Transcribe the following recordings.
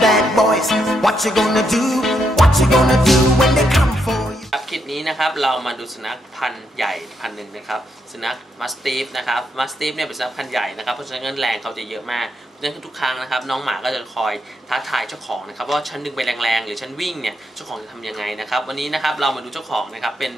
boys, what you gonna do? What you gonna do when they come for you? ครับคลิปนี้นะครับเรามาดูสุนัขพันธุ์ใหญ่พันธุ์หนึ่งนะครับสุนัขมัสตีฟนะครับมัสตีฟเนี่ยเป็นสุนัขพันธุ์ใหญ่นะครับเพราะฉะนั้นแรงเขาจะเยอะมากเพราะฉะนั้นทุกครั้งนะครับน้องหมาก็จะคอยท้าทายเจ้าของนะครับว่าฉันดึงไปแรงๆหรือฉันวิ่งเนี่ยเจ้าของจะทำยังไงนะครับ วันนี้นะครับเรามาดูเจ้าของนะครับเป็น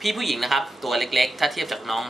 พี่ผู้หญิงนะครับตัวเล็กๆ ถ้าเทียบจากน้อง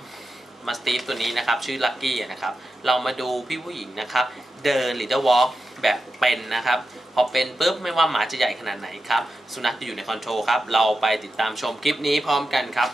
มาสตีฟตัวนี้นะครับ ชื่อลักกี้นะครับ เรามาดูพี่ผู้หญิงนะครับ เดินหรือเดวอล์กแบบเป็นนะครับ พอเป็นปุ๊บไม่ว่าหมาจะใหญ่ขนาดไหนครับ สุนัขจะอยู่ในคอนโทรลครับ เราไปติดตามชมคลิปนี้พร้อมกันครับ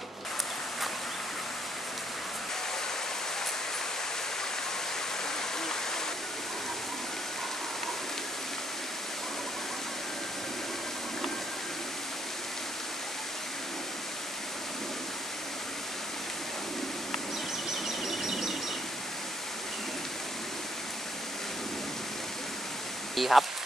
ครับ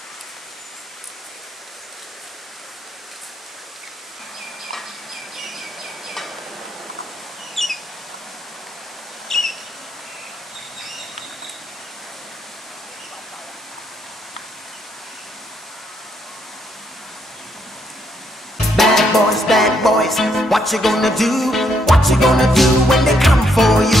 boys, bad boys, what you gonna do? What you gonna do when they come for you?